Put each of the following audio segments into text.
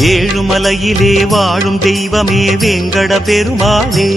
ஏழுமலையிலே வாழும் தெய்வமே வேங்கட பெருமாளே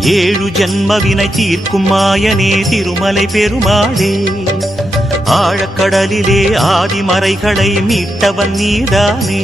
ஏழு ஜன்மவினை தீர்க்கும் மாயனே திருமலை பெருமாளே ஆழக்கடலிலே ஆதிமறைகளை மீட்டவன் நீதானே.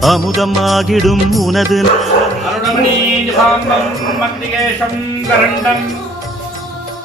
அமுதமாகிடும் உனது அருணமணீஜாம்பம் மத்திகேஷம் கரண்டம்.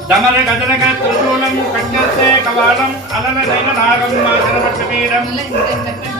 தமர கதனக துர்சூலம் கஞ்சத்தே கவாலம் அலன நாகம் மாசனபட்சபீடம் அகிலபவன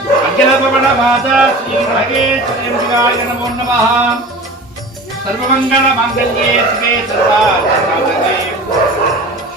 సర్వమంగళ మాంగళ్యే శివే సర్వార్థే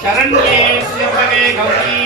శరణ్యే శివే గౌరీ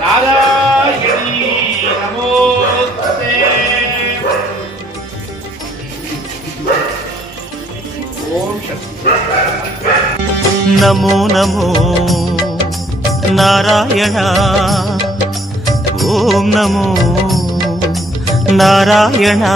నారాయణీ నమోస్తే నమో నమో నారాయణ. ఓం నమో நாராயணா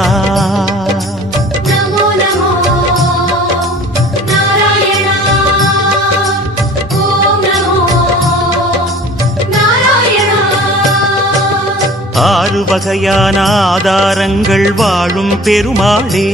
ஆறு வகையான ஆதாரங்கள் வாழும் பெருமாளே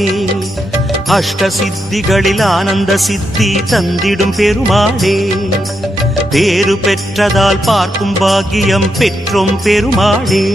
அஷ்ட சித்திகளில் ஆனந்த சித்தி தந்திடும் பெருமாளே பேறு பெற்றதால் பார்க்கும் பாக்கியம் பெற்றோம் பெருமாளே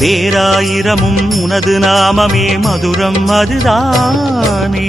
பேராயிரமும் உனது நாமமே மதுரம் அதுதானே.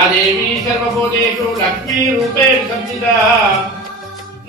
या देवी सर्वभूतेषु लक्ष्मी रूपेण सज्जिता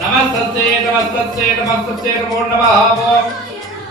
नमस्तस्ते नमस्तस्ते नमस्तस्ते, नमो नमः।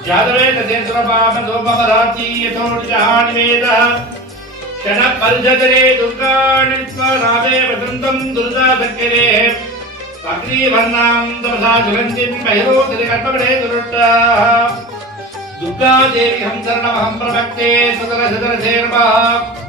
जादवे तथे सुरपामधोपमधाति यथोर्जहान् वेदः क्षणपल्जगरे दुर्गाणित्वा रावे वसन्तम् दुर्गाधक्यरे पग्रीभन्नाम् तमसा दुरुट्टा दुर्गा देवी हम हं हम प्रभक्ते सदर सदर सुतरसुतरसेर्वः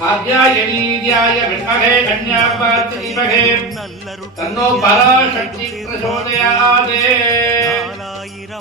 ஆத்யாயனீதியாய விஷ்மகே கன்யாபாத் தீமகே தன்னோ பராசக்தி பிரசோதயாதே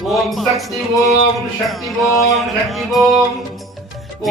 ஓம் சக்தி ஓம் சக்தி ஓம் சக்தி ஓம்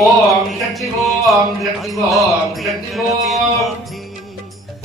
ஓம் சக்தி ஓம் சக்தி ஓம் சக்தி ஓம்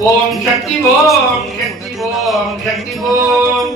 ஓம் சக்தி ஓம் சக்தி ஓம் சக்தி ஓம்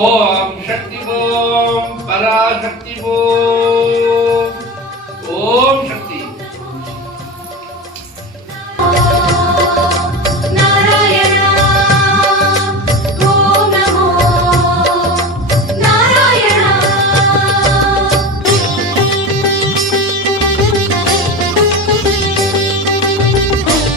ஓம் சக்தி ஓம் பராசக்தி ஓம்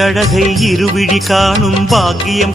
அழகை இருவிழி காணும் பாக்கியம்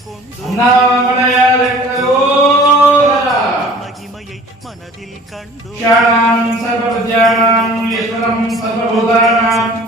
மகிமையை மனதில் கண்டு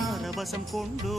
பரவசம் கொண்டு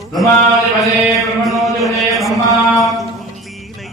லீலை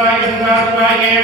सुरात्माय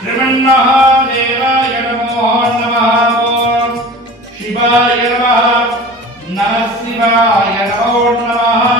श्रीमन्महादेवाय नमो नमः शिवाय नमः नमः शिवाय नमो नमः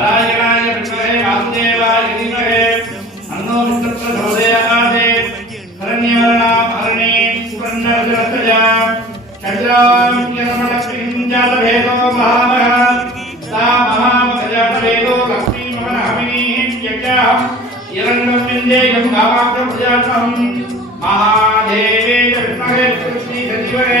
महादेवे विष्णवे लक्ष्मी सजीवे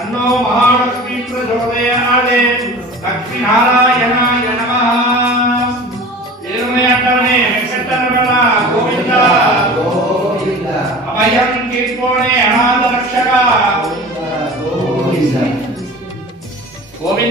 अन्नो महालक्ष्मी प्रचोदयादे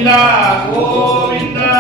கோவிந்தா கோவிந்தா.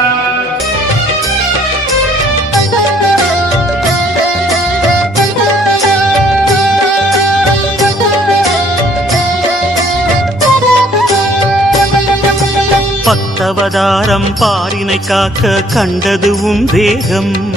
பத்தவதாரம் பாரினை காக்க கண்டது உன் வேகம்.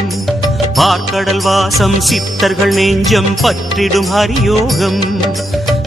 பார்க்கடல் வாசம் சித்தர்கள் நெஞ்சம் பற்றிடும் ஹரியோகம்.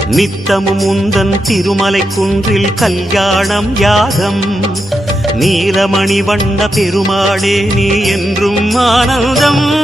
நித்தமும் உந்தன் திருமலை குன்றில் கல்யாணம் யாகம். நீலமணி வண்ண பெருமாளே நீ என்றும் ஆனந்தம்.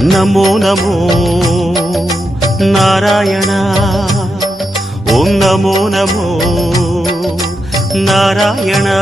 நமோ நமோ நாராயணா. ஓம் நமோ நமோ நமோ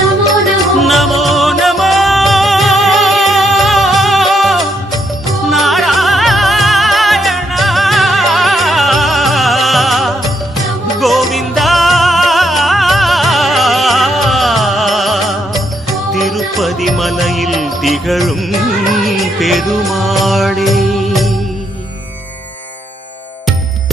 நாராயணா ஓம் நமோ நமோ நாராயணா நமோ நமோ நமோ